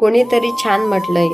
कोणीतरी छान म्हटलंय.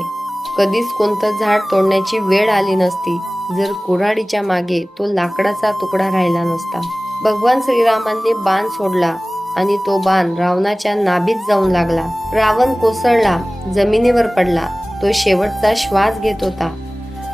कधीच कोणतं झाड तोडण्याची वेळ आली नसती. जर कुऱ्हाडीच्या मागे तो लाकडाचा तुकडा राहिला नसता. भगवान श्रीरामांनी बाण सोडला आणि तो बाण रावणाच्या नाभीत जाऊन लागला. रावण कोसळला जमिनीवर पडला. तो शेवटचा श्वास घेत होता.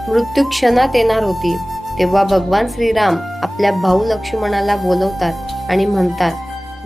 मृत्यू क्षणात येणार होती. तेव्हा भगवान श्रीराम आपल्या भाऊ लक्ष्मणाला बोलवतात आणि म्हणतात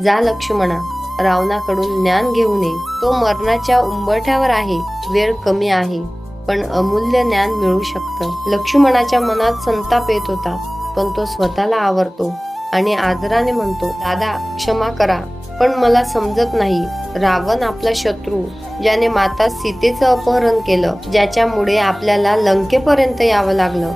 जा लक्ष्मणा रावणाकडून ज्ञान घेऊन ये. तो मरणाच्या उंबरठ्यावर आहे. वेळ कमी आहे. पण अमूल्य ज्ञान मिळू शकतं. लक्ष्मणाच्या मनात संताप येत होता पण तो स्वतःला आवरतो आणि आदराने म्हणतो दादा क्षमा करा. पण मला समजत नाही. रावण आपला शत्रू ज्याने माता सीतेचं अपहरण केलं ज्याच्यामुळे आपल्याला लंकेपर्यंत यावं लागलं.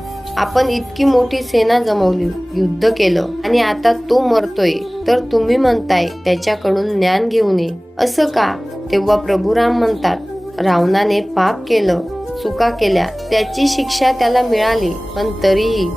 आपण इतकी मोठी सेना जमवली युद्ध केलं आणि आता तो मरतोय तर तुम्ही म्हणताय त्याच्याकडून ज्ञान घेऊ नये. असं का? तेव्हा प्रभू राम म्हणतात रावणाने पाप केलं चुका केल्या त्याची शिक्षा त्याला मिळाली पण तरीही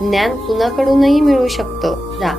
ज्ञान कुणाकडूनही मिळू शकतं? जा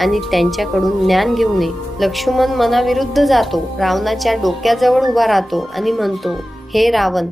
आणि त्यांच्याकडून ज्ञान घेऊ नये. लक्ष्मण मनाविरुद्ध जातो रावणाच्या डोक्याजवळ उभा राहतो आणि म्हणतो हे रावण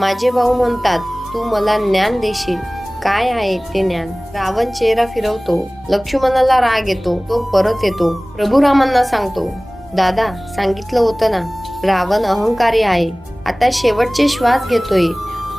माझे भाऊ म्हणतात तू मला ज्ञान देशील काय आहे ते ज्ञान? रावण चेहरा फिरवतो लक्ष्मणाला राग येतो तो परत येतो प्रभू रामांना सांगतो. दादा सांगितलं होतं ना रावण अहंकारी आहे. आता शेवटचे श्वास घेतोय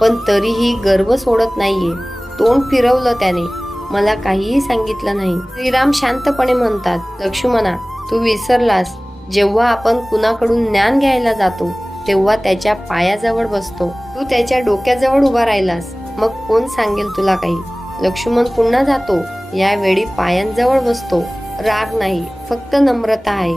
पण तरीही गर्व सोडत नाहीये. तोंड फिरवलं त्याने. मला काहीही सांगितलं नाही. श्रीराम शांतपणे म्हणतात लक्ष्मणा तू विसरलास. जेव्हा आपण कुणाकडून ज्ञान घ्यायला जातो तेव्हा त्याच्या पायाजवळ बसतो. तू त्याच्या डोक्याजवळ उभा राहिलास. मग कोण सांगेल तुला काही? लक्ष्मण पुन्हा जातो. यावेळी पायांजवळ बसतो. राग नाही फक्त नम्रता आहे.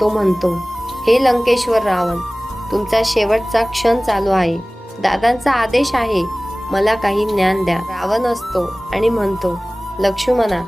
तो म्हणतो हे लंकेश्वर रावण तुमचा शेवटचा क्षण चालू आहे. दादांचा आदेश आहे. मला काही ज्ञान द्या. रावण असतो आणि म्हणतो लक्ष्मणा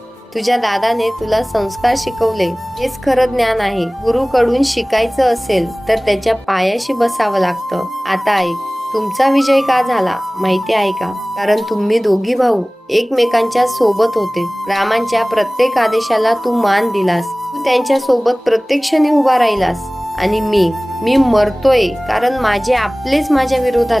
तुझ्या दादाने तुला संस्कार शिकवले. हेच खरं ज्ञान आहे. गुरुकडून शिकायचं असेल तर त्याच्या पायाशी बसावं लागतं. आता ऐक. तुमचा विजय का झाला माहिती आहे का? कारण तुम्ही दोघी भाऊ एकमेकांच्या सोबत होते. रामांच्या प्रत्येक आदेशाला तू मान दिलास. तू त्यांच्यासोबत प्रत्यक्षने उभा राहिलास. आणि मी मी मरतोय कारण माझे आपलेच माझ्या विरोधात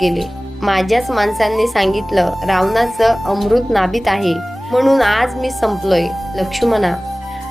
गेले. माझ्याच माणसांनी सांगितलं रावणाचं अमृत नाभित आहे. म्हणून आज मी संपलोय. लक्ष्मणा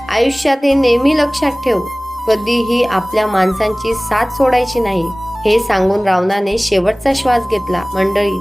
आयुष्यात हे नेहमी लक्षात ठेव. कधीही आपल्या माणसांची साथ सोडायची नाही. हे सांगून रावणाने शेवटचा श्वास घेतला मंडळी.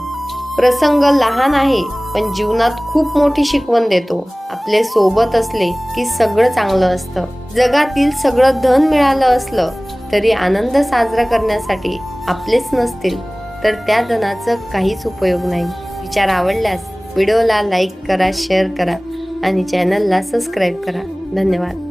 प्रसंग लहान आहे पण जीवनात खूप मोठी शिकवण देतो. आपले सोबत असले की सगळं चांगलं असतं. जगातील सगळं धन मिळालं असलं तरी आनंद साजरा करण्यासाठी आपलेच नसतील तर त्या धनाचं काहीच उपयोग नाही. विचार आवडल्यास व्हिडिओला लाईक करा शेअर करा आणि चॅनलला सबस्क्राईब करा. धन्यवाद.